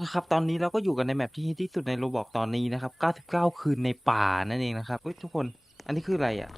นะครับตอนนี้เราก็อยู่กันในแมปที่ฮิตที่สุดในโรบอกตอนนี้นะครับ 99 คืนในป่านั่นเองนะครับเฮ้ยทุกคน อันนี้คืออะไรอะ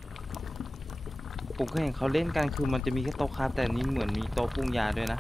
ผมเคยเห็นเขาเล่นกันคือมันจะมีแค่โต๊ะคราฟแต่นี้เหมือนมีโต๊ะปรุงยาด้วยนะ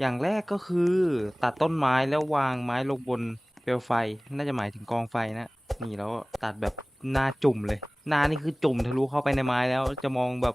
อย่างแรกก็คือตัดต้นไม้แล้ววางไม้ลงบนเปลวไฟ น่าจะหมายถึงกองไฟนะ นี่แล้วตัดแบบหน้าจุ่มเลย หน้านี่คือจุ่มทะลุเข้าไปในไม้แล้วจะมองแบบ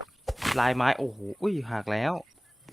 ลายไม้โอ้โห อุ้ยหักแล้ว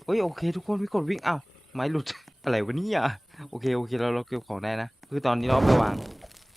เอ้ยโอเค ทุกคนพี่กดวิ่งอ้าวไม้หลุด อะไรวะเนี่ยโอเคโอเคเราเราเก็บของได้นะ คือตอนนี้เราไปวาง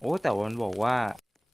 โอ้แต่มันบอกว่า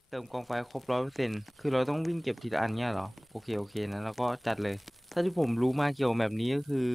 เติมกองไฟครบร้อยเปอร์เซ็นต์คือเราต้องวิ่งเก็บทีละอันเนี่ยเหรอโอเคโอเคนั้นเราก็จัดเลย ถ้าที่ผมรู้มาเกี่ยวกับแบบนี้ก็คือ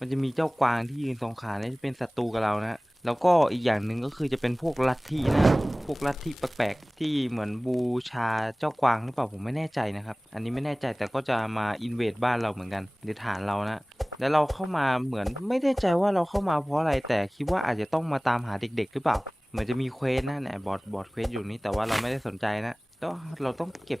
มันจะมีเจ้ากวางที่ยืนตรงขาเนี่ยที่เป็นศัตรูกับเรานะแล้วก็อีกอย่างหนึ่งก็คือจะเป็นพวกลัทธินะพวกลัทธิแปลกๆที่เหมือนบูชาเจ้ากวางหรือเปล่าผมไม่แน่ใจนะครับ อันนี้ไม่แน่ใจแต่ก็จะมาอินเวดบ้านเราเหมือนกันหรือฐานเรานะ แล้วเราเข้ามาเหมือนไม่แน่ใจว่าเราเข้ามาเพราะอะไรแต่คิดว่าอาจจะต้องมาตามหาเด็ก ๆ หรือเปล่า เหมือนจะมีเควสนะเนี่ยบอดบอดเควสอยู่นี้แต่ว่าเราไม่ได้สนใจนะแล้วเราต้องเก็บ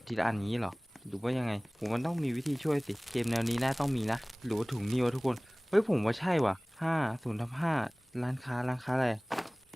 ทีละอันนี้หรอหรือว่ายังไง ผมมันต้องมีวิธีช่วยสิเกมแนวนี้น่าต้องมีนะหรือว่าถุงนี้วะทุกคนเฮ้ยผมว่าใช่ว่ะห้าศูนย์ทับห้าร้านค้าร้านค้าอะไร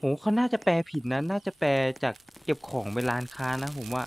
ผมเขาน่าจะแปลผิดนะน่าจะแปลจากเก็บของเป็นร้านค้านะ ผมว่า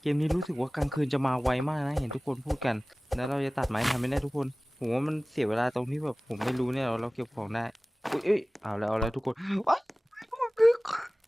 เกมนี้รู้สึกว่ากลางคืนจะมาไวมากนะ เห็นทุกคนพูดกัน แล้วเราจะตัดไม้ทำไม่ได้ทุกคน ผมว่ามันเสียเวลาตรงที่แบบผมไม่รู้เนี่ยเราเราเก็บของได้อุ้ยเอ้ยเอาแล้วเอาแล้วทุกคนว้าย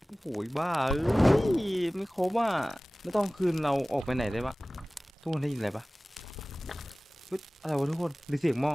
โอ้โหบ้าเอ้ยไม่ครบอะไม่ต้องคืนเราออกไปไหนได้ปะทุกคนได้ยินอะไรปะเฮ้ยอะไรวะทุกคนหรือเสียงหม้อ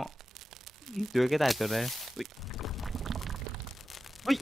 เดี๋ยวก็ได้ตัวนั้นเฮ้ยเฮ้ย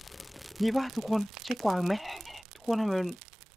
นี่ปะทุกคนใช่กวางไหมทุกคนทำไมมัน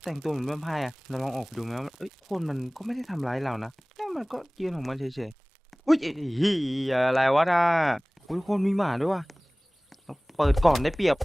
แต่งตัวเหมือนแวมไพร์อะเราลองออกดูไหมว่าเอ้ยคนมันก็ไม่ได้ทำร้ายเรานะแล้วมันก็ยืนของมันเฉยๆ อุ้ยเฮียอะไรวะน่าอุ้ยทุกคนมีหมาด้วยว่ะเราเปิดก่อนได้เปรียบ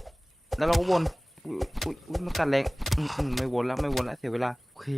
แล้วเราก็วนอุ้ยอุ้ยอุ้ยมันกัดแรงอืมอืมไม่วนแล้วไม่วนแล้วเสียเวลาโอเค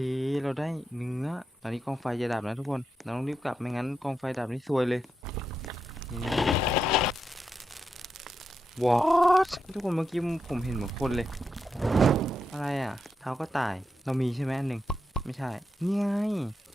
เราได้เนื้อ ตอนนี้กองไฟจะดับแล้วทุกคนเราต้องรีบกลับไม่งั้นกองไฟดับนี่ซวยเลยวอททุกคนเมื่อกี้ผมเห็นเหมือนคนเลย อะไรอะ เท้าก็ตาย เรามีใช่ไหมอันหนึ่ง ไม่ใช่นี่ไง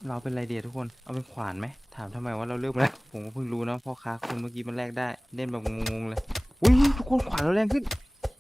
เราเป็นไรเดียทุกคนเอาเป็นขวานไหมถามทำไมว่าเราเลือกมาแล้วผมก็เพิ่งรู้นะพ่อค้าคนเมื่อกี้มันแลกได้เล่นแบบงงๆเลยอุ้ยทุกคนขวานเราแรงขึ้น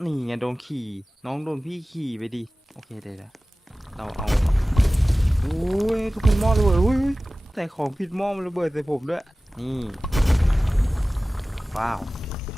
นี่ไงโดนขี่ น้องโดนพี่ขี่ไปดิโอเคเดี๋ยวเดี๋ยวเราเอาอุ้ยทุกคนหม้อระเบิดอุ้ยอุ้ยแต่ของผิดหม้อมันระเบิดใส่ผมด้วยนี่ว้าว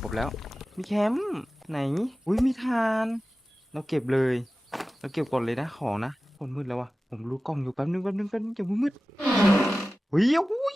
ครบแล้ว มีแคมป์ไหน อุ้ยมีทาน เราเก็บเลย เราเก็บก่อนเลยนะของนะ คนมืดแล้ววะผมรู้กล้องอยู่แป๊บนึงแป๊บนึงแป๊บนึงอย่ามืดเฮ้ยอุ้ย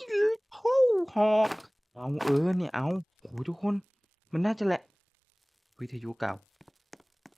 โอ้หอกเอาเออเนี่ยเอาโอ้ยทุกคน มันน่าจะแหละ วิทยุเก่า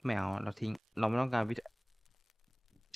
ไม่เอาเราทิ้ง เราไม่ต้องการวิท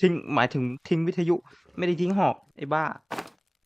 ทิ้งหมายถึงทิ้งวิทยุ ไม่ได้ทิ้งหอกไอ้บ้า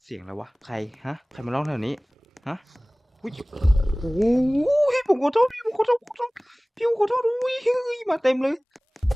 เสียงอะไรวะใครฮะใครมาร้องแถวนี้ฮะอุ้ยโอ้ยผมขอโทษพี่ผมขอโทษผมขอโทษพี่ผมขอโทษอุ้ยมาเต็มเลย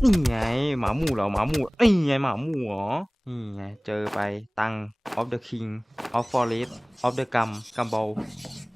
นี่ไงหมาหมู่เหรอหมาหมู่นี่ไงหมาหมู่เหรอนี่ไงเจอไปตัง of the king of forest of the gum gumball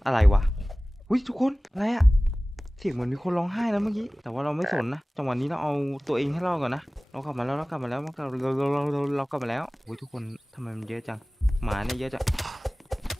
อะไรวะอุ้ยทุกคนอะไรอะเสียงเหมือนมีคนร้องไห้นะเมื่อกี้แต่ว่าเราไม่สนนะจังหวะนี้เราเอาตัวเองให้รอดก่อนนะเรากลับมาแล้วเรากลับมาแล้วเราเราเราเราเรากลับมาแล้วอุ้ยทุกคนทำไมมันเยอะจังหมาเนี่ยเยอะจัง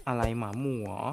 อะไรหมาหมู่เหรอ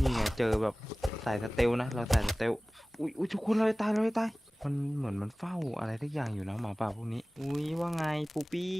นี่ไงเจอแบบใส่สเตลนะเราใส่สเตลอุ้ยอุ้ยทุกคนเราจะตายเราจะตาย มันเหมือนมันเฝ้าอะไรทุกอย่างอยู่นะหมาป่าพวกนี้ อุ้ยว่าไงปูปี้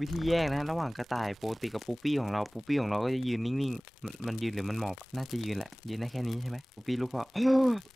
วิธีแยกนะ ระหว่างกระต่ายโปรติกับปูปี้ของเราปูปี้ของเราก็จะยืนนิ่งๆ มันมันยืนหรือมันหมอบ น่าจะยืนแหละ ยืนได้แค่นี้ใช่ไหมปูปี้ลูกพ่อ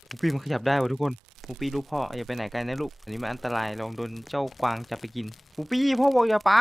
ปูปี้มันขยับได้วะทุกคน ปูปี้ลูกพ่ออย่าไปไหนไกลนะลูก อันนี้มันอันตรายลองโดนเจ้ากวางจับไปกิน ปูปี้พ่อบอกอย่าไป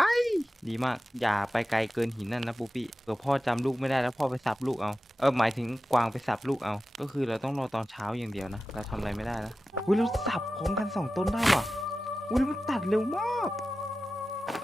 ดีมาก อย่าไปไกลเกินหินนั่นนะปูปี้เผื่อพ่อจำลูกไม่ได้แล้วพ่อไปสับลูกเอา เออหมายถึงกวางไปสับลูกเอา ก็คือเราต้องรอตอนเช้าอย่างเดียวนะ เราทำอะไรไม่ได้นะอุ้ยเราสับพร้อมกันสองต้นได้ว่ะอุ้ยมันตัดเร็วมาก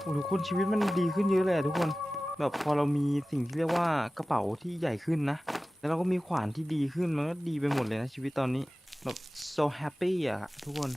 โอ้ทุกคนชีวิตมันดีขึ้นเยอะเลยทุกคน แบบพอเรามีสิ่งที่เรียกว่ากระเป๋าที่ใหญ่ขึ้นนะ แล้วเราก็มีขวานที่ดีขึ้นมันก็ดีไปหมดเลยนะชีวิตตอนนี้ แบบ so happy อะทุกคน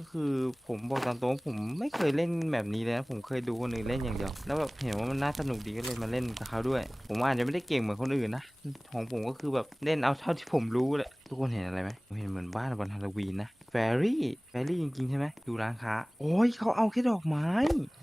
ก็คือผมบอกตามตรงว่าผมไม่เคยเล่นแบบนี้เลยนะผมเคยดูคนอื่นเล่นอย่างเดียว แล้วแบบเห็นว่ามันน่าสนุกดีก็เลยมาเล่นกับเขาด้วย ผมอาจจะไม่ได้เก่งเหมือนคนอื่นนะของผมก็คือแบบเล่นเอาเท่าที่ผมรู้แหละทุกคนเห็นอะไรไหมผมเห็นเหมือนบ้านวันฮาโลวีนนะแฟรี่แฟรี่จริงๆใช่ไหมดูร้านค้า โอ้ยเขาเอาแค่ดอกไม้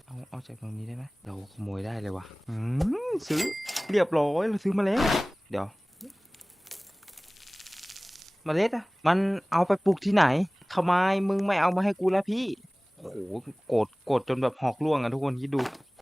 เอาเอาจากตรงนี้ได้ไหมเราขโมยได้เลยว่ะอืมซื้อเรียบร้อยเราซื้อมาแล้ว เดี๋ยว เมล็ดอะมันเอาไปปลูกที่ไหนทำไมมึงไม่เอามาให้กูแล้วพี่โอ้โหโกรธโกรธจนแบบหอกล่วงอะทุกคนคิดดู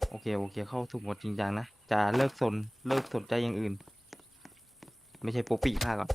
โอเคโอเคเข้าสู่หมดจริงจังนะจะเลิกสนเลิกสนใจอย่างอื่น ไม่ใช่โปปีฆ่าก่อน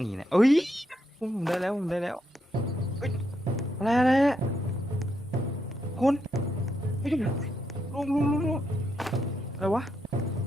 นี่นะเอ้ยผมได้แล้วผมได้แล้วเฮ้ยอะไรอะไรอะคุณเฮ้ยลุงลุงลุงลุงอะไรวะ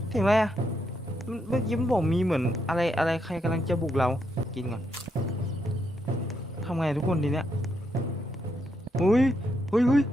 เสียงอะไรอะ เมื่อกี้มันบอกมีเหมือนอะไรอะไรใครกำลังจะบุกเรา กินก่อนทำไงทุกคนทีเนี้ยอุ้ยเฮ้ยเฮ้ย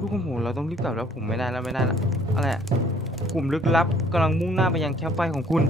ทุกคนผมเราต้องรีบกลับแล้วผมไม่ได้แล้วไม่ได้แล้วอะไรกลุ่มลึกลับกำลังมุ่งหน้าไปยังแคมป์ไฟของคุณ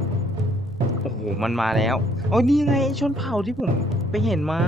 โอ้โห มันมาแล้วอ้ยนี่ไงไอ้ชนเผ่าที่ผมไปเห็นมา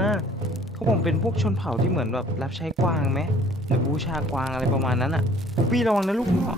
เขาบอกเป็นพวกชนเผ่าที่เหมือนแบบรับใช้กวางไหมหรือบูชากวางอะไรประมาณนั้นอะพี่ระวังนะลูกพ่อ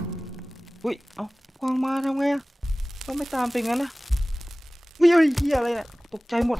อุ้ย เอ้ากวางมาทำไงอะ ต้องไม่ตามไปงั้นนะวิ่งไอ้เหี้ยอะไรเนี่ยตกใจหมด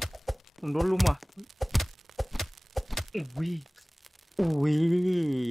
ผมโดนลุมอะอุ้ยอุ้ย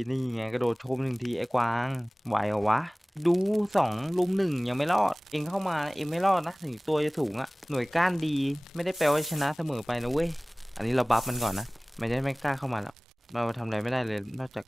นี่ไงกระโดดโชมหนึ่งทีไอ้กวางไหวเหรอวะ ดูสองลุมหนึ่งยังไม่รอด เองเข้ามาเองไม่รอดนะถึงตัวจะสูงอะหน่วยก้านดี ไม่ได้แปลว่าชนะเสมอไปนะเว้ยอันนี้เราบัฟมันก่อนนะไม่ได้ไม่กล้าเข้ามาแล้วเราทำอะไรไม่ได้เลยนอกจาก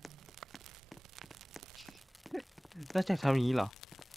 นอกจากทำอย่างนี้เหรอ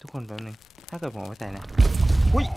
ทุกคนแป๊บนึงถ้าเกิดผมเอาไปแต่นะ อุ้ย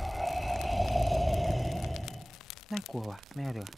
น่ากลัวว่ะไม่เอาดีกว่า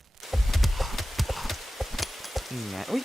นี่ไงอุ้ย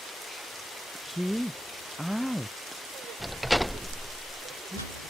คีอ้าว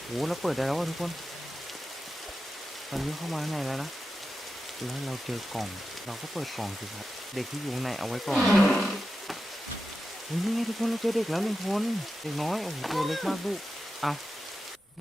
โอ้เราเปิดได้แล้วว่ะทุกคน ตอนนี้เข้ามาข้างในแล้วนะ แล้วเราเจอกล่อง เราก็เปิดกล่องสิครับ เด็กที่อยู่ข้างในเอาไว้ก่อนโอ้ยนี่ไงทุกคนเราเจอเด็กแล้วหนึ่งคน เด็กน้อย โอ้โหตัวเล็กมากลูกอะ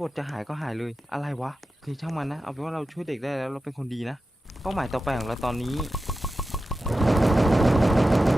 บทจะหายก็หายเลยอะไรวะคือช่างมันนะ เอาเป็นว่าเราช่วยเด็กได้แล้วเราเป็นคนดีนะเป้าหมายต่อไปของเราตอนนี้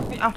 เฮ้ยเอ้า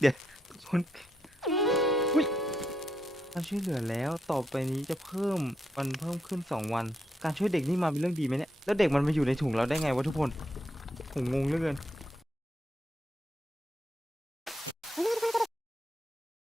เดี๋ยวคนการช่วยเหลือแล้วต่อไปนี้จะเพิ่มวันเพิ่มขึ้นสองวัน การช่วยเด็กนี่มาเป็นเรื่องดีไหมเนี่ยแล้วเด็กมันมาอยู่ในถุงเราได้ไงวะทุกคนผมงงเหลือเกิน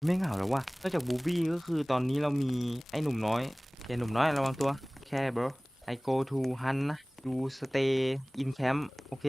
ไม่เหงาแล้วว่ะนอกจากบูบี้ก็คือตอนนี้เรามีไอ้หนุ่มน้อยแกหนุ่มน้อยระวังตัว แค่ bro I go to hunt นะ you stay in camp โอเค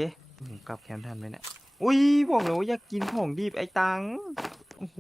ผมกลับแคมป์ทันไหมเนี่ยอุ้ยบอกเลยว่าอยากกินของดิบไอ้ตังโอ้โห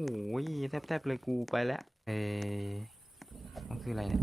แทบๆเลยกูไปแล้ว เอ๊มันคืออะไรเนี่ย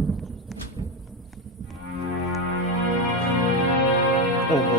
โอ้โห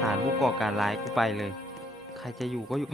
ฐานผู้ก่อการร้ายกูไปเลย ใครจะอยู่ก็อยู่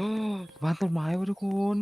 บ้านต้นไม้วะทุกคน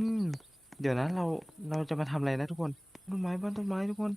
เดี๋ยวนะเราเราจะมาทำอะไรนะทุกคนต้นไม้บ้านต้นไม้ทุกคน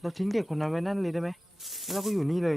เราทิ้งเด็กคนนั้นไว้นั่นเลยได้ไหมแล้วเราก็อยู่นี่เลย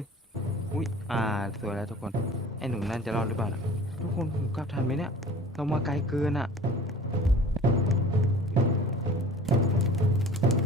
อุ้ยอ่าสวยแล้วทุกคนไอ้หนุ่มนั่นจะรอดหรือเปล่านะทุกคนผมกลับทันไหมเนี่ย เรามาไกลเกินอะ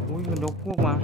อุ้ยมันยกพวกมา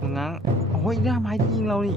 มันง้างโอ้ยหน้าไม้ยิงเรานี่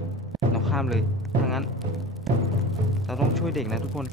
เราข้ามเลยทางนั้น เราต้องช่วยเด็กนะทุกคน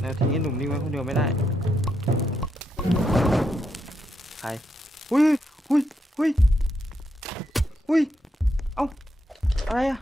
เราทิ้งไอ้หนุ่มนี่ไว้คนเดียวไม่ได้ ใครอุ้ยอุ้ยอุ้ยอุ้ยเอ้าอะไรอะ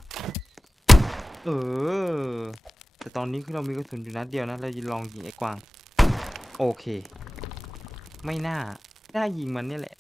เออ แต่ตอนนี้คือเรามีกระสุนอยู่นัดเดียวนะเราจะลองยิงไอ้กวาง โอเค ไม่น่าได้ยิงมันเนี่ยแหละ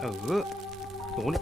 เออโดน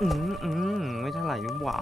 อืมอืมไม่เท่าไหร่นี่หว่า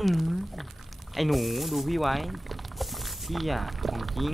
อืมไอ้หนูดูพี่ไว้ พี่อะของจริง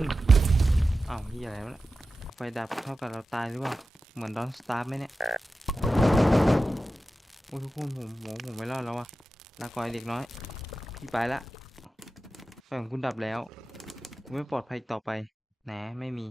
อ้าวพี่อะไรวะเนี่ยไฟดับเท่ากับเราตายหรือเปล่า เหมือนดอนสตาร์ไหมเนี่ย โอ้ยทุกคนผมผมผมไม่รอดแล้วอะลาก่อยเด็กน้อย พี่ไปละไฟของคุณดับแล้วคุณไม่ปลอดภัยต่อไปแหนไม่มี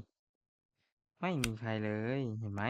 ไม่มีใครเลย เห็นไหม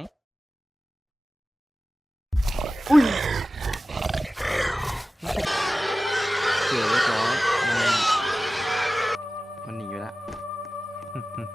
อุ้ยเสียเรียบร้อย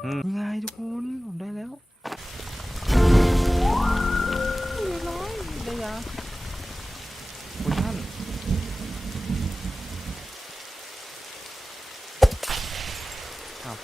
นี่ไงทุกคนผมได้แล้วเรียบร้อยได้ยาโอ้ท่านอ้าว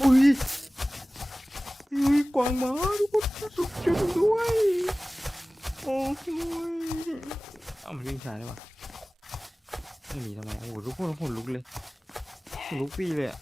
อุ้ยอุ้ยกวางมาทุกคนสุดช่วยผมด้วยโอ้ยเอามันวิ่งช้าได้ปะไม่หนีทำไมโอ้โหทุกคนขนลุกเลยขนลุกปีเลยอะ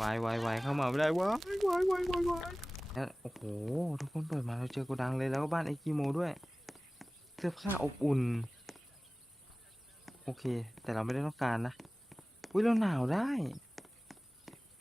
วายวายวายเข้ามาไม่ได้วายวายวายวายวายแล้วโอ้โหทุกคนเปิดมาเราเจอโกดังเลยแล้วก็บ้านไอกิโมด้วย เสื้อผ้าอบอุ่น โอเค แต่เราไม่ได้ต้องการนะอุ้ยเราหนาวได้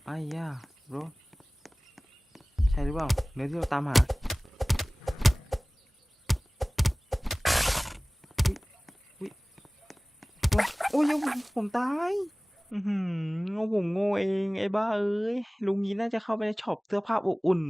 ไอ้ย่าโรใช่หรือเปล่าเนื้อที่เราตามหาอุ้ยอุ้ยโอ้ยผมตาย อือหือโง่ผมโง่เอง ไอ้บ้าเอ้ย ลุงนี้น่าจะเข้าไปในช็อปเสื้อผ้าอบอุ่น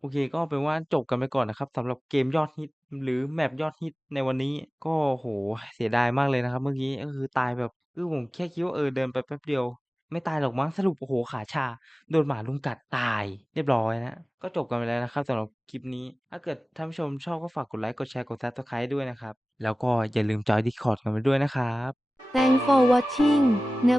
โอเค ก็เป็นว่าจบกันไปก่อนนะครับสำหรับเกมยอดฮิต หรือแมปยอดฮิตในวันนี้ ก็โหเสียดายมากเลยนะครับ เมื่อกี้ก็คือตายแบบเออผมแค่คิดว่าเออเดินไปแป๊บเดียว ไม่ตายหรอกมั้งสรุปโอ้โหขาชา โดนหมารุมกัดตายเรียบร้อยนะ ก็จบกันไปแล้วนะครับสำหรับคลิปนี้ ถ้าเกิดท่านผู้ชมชอบก็ฝากกดไลค์กดแชร์กด Subscribe ด้วยนะครับแล้วก็อย่าลืมจอย Discord กันไปด้วยนะครับ Thanks for watching เนื้อ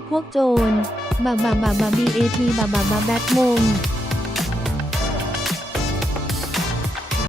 พวกโจรบาบาบาบา BAT บาบาบาแบทมง